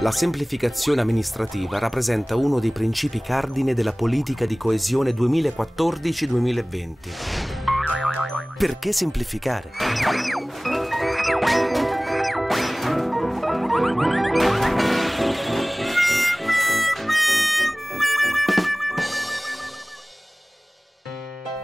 La semplificazione amministrativa rappresenta uno dei principi cardine della politica di coesione 2014-2020. Perché semplificare?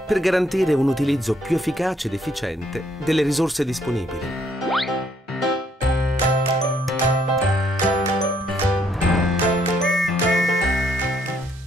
Per garantire un utilizzo più efficace ed efficiente delle risorse disponibili.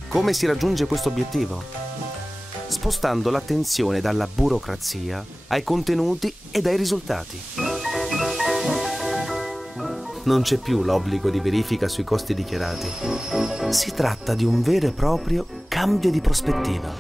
Come si raggiunge questo obiettivo? Spostando l'attenzione dalla burocrazia ai contenuti e ai risultati. Non c'è più l'obbligo di verifica sui costi dichiarati. Si tratta di un vero e proprio cambio di prospettiva.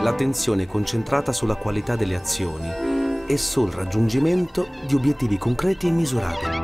L'attenzione è concentrata sulla qualità delle azioni e sul raggiungimento di obiettivi concreti e misurabili.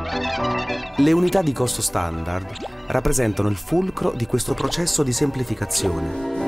Le unità di costo standard rappresentano il fulcro di questo processo di semplificazione.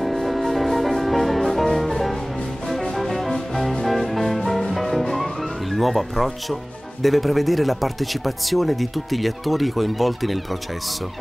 Il nuovo approccio deve prevedere la partecipazione di tutti gli attori coinvolti nel processo.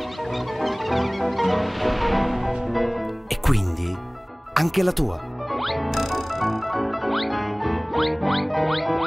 E quindi anche la tua.